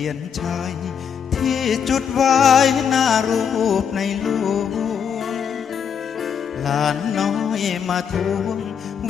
ทียนชัยที่จุดไว้หน้ารูปในลูกหลานน้อยมาทวง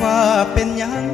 ว่าเป็นยัง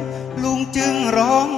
ลุงจึงร้อง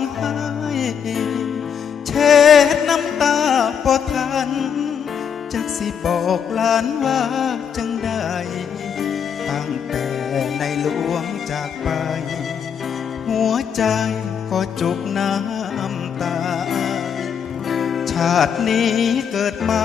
าตินี้เกิดมา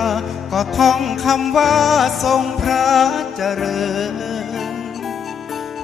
ก็ท่องคำว่าทรงพระเจริญ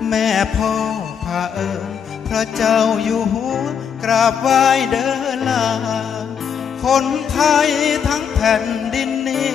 แม่พ่อพาเอิญพระเจ้าอยู่หัวกราบไหว้เดินลา คนไทยทั้งแผ่นดินนี้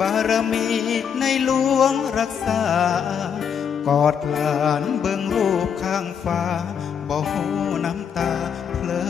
บารมีในหลวงรักษากอดหลานเบิ่งรูปข้างฟ้าบ่หูน้ำตาเพลอ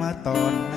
มาตอนไหน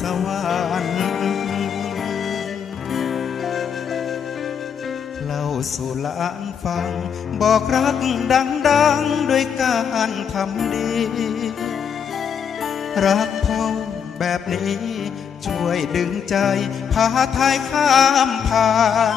สวรรค์เล่าสู่ลานฟัง บอกรักดังๆด้วยการทำดี รักพ่อแบบนี้ ช่วยดึงใจ พาไทยข้ามผ่าน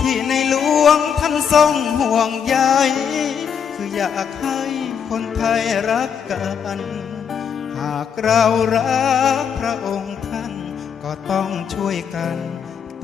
ที่ในหลวงท่านทรงห่วงใยคืออยากให้คนไทยรักกันากเรารักพระองค์ท่าน ก็ต้องช่วยกัน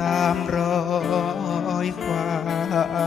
ตามรอยควา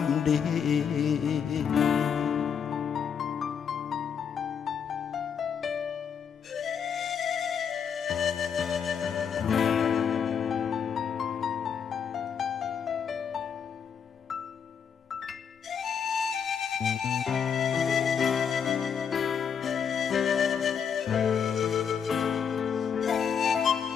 มดี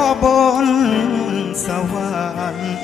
อบนสวรรค์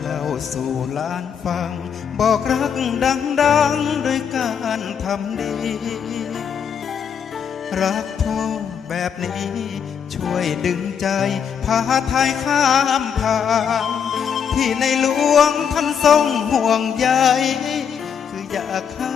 เล่าสู่ลานฟัง บอกรักดังๆด้วยการทำดี รักพ่อแบบนี้ ช่วยดึงใจ พาไทยข้ามผ่านที่ในหลวงท่านทรงห่วงใยคืออยากให้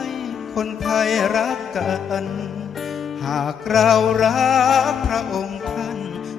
คนไทยรักกัน หากเรารักพระองค์ท่าน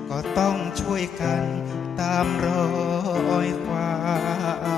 ก็ต้องช่วยกันตามรอยควา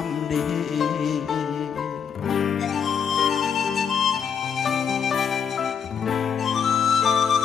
มดี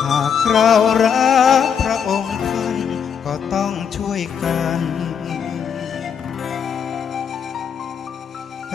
หากเรารักพระองค์ท่านก็ต้องช่วยกัน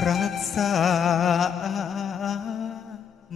รักษา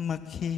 มัคคี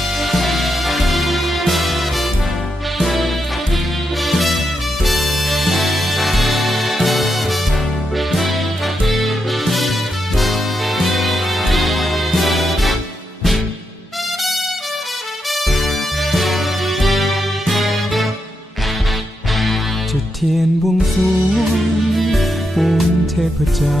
พเจ้า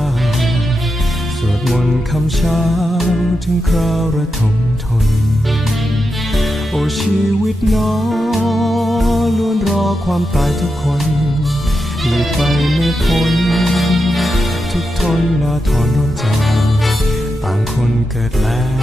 สวดมนต์คำเช้าถึงคราวระทมทน โอชีวิตน้อล้วนรอความตายทุกคนหลีกไปไม่พ้น ทุกทนนาทรร้อนใจ ต่างคนเกิดแล้ว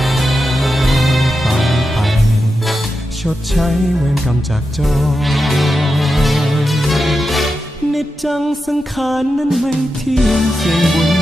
ตายไป ชดใช้เวรกรรมจากจรนิ จจังสังขารนั้นไม่เที่ยงเสียงบุญ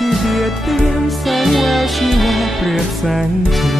ที่เบียดเบียนแสงแววชีวาเปรียบแสงเที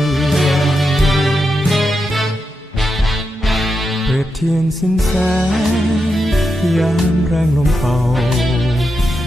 ยนเปรียบเทียนสิ้นแสงยามแรงลมเป่า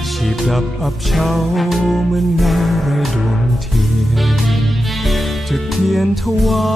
ชีพดับอับเฉาเหมือนเงาไรดวงเทียน จุดเทียนถวา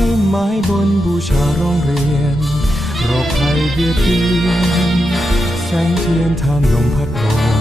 ยไม้บนบูชาร้องเรียนโรคภัยเบียดเบียนแสงเทียนทานลมพัดโร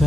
ใจ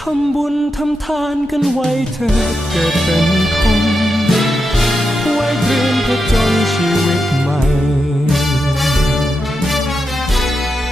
ทำบุญทำทานกันไว้เถิดเกิดเป็นคนไว้เตรียมผจญชีวิตใหม่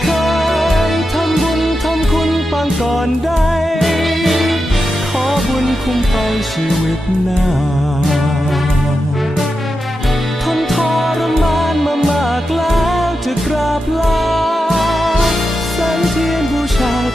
เคยทำบุญทำคุณปางก่อนได้ ขอบุญคุ้มไปชีวิตหน้าทนทรมานมามากแล้วจะกราบลา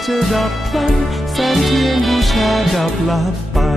จะดับพลันแสงเทียนบูชาดับลับไป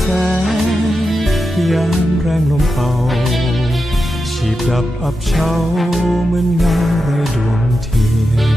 แสงยามแรงลมเป่า ชีพดับอับเฉาเหมือนเงาไรดวงเทียน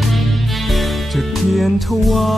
จุดเทียนถวา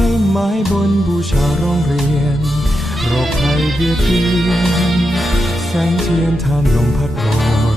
ยไม้บนบูชาร้องเรียนโรคภัยเบียดเบียน แสงเทียนทานลมพัดโร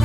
ย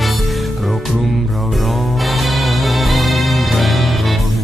โรครุมเราร้อนแรงโรย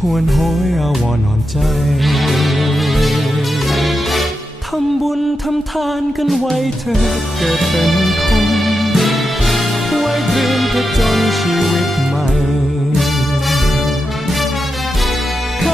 หวนโหยอาวรนอนใจำบุญทำทานกันไว้เธอเกิดเป็นคนไว้เตรียมผจญชีวิตใหม่เค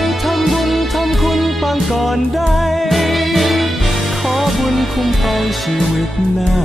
ยทำบุญทำคุณปางก่อนได้ ขอบุญคุ้มไปชีวิตหน้า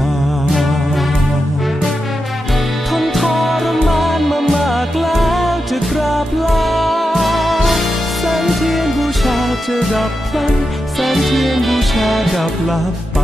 ดับพลันแสงเทียนบูชาดับลับไป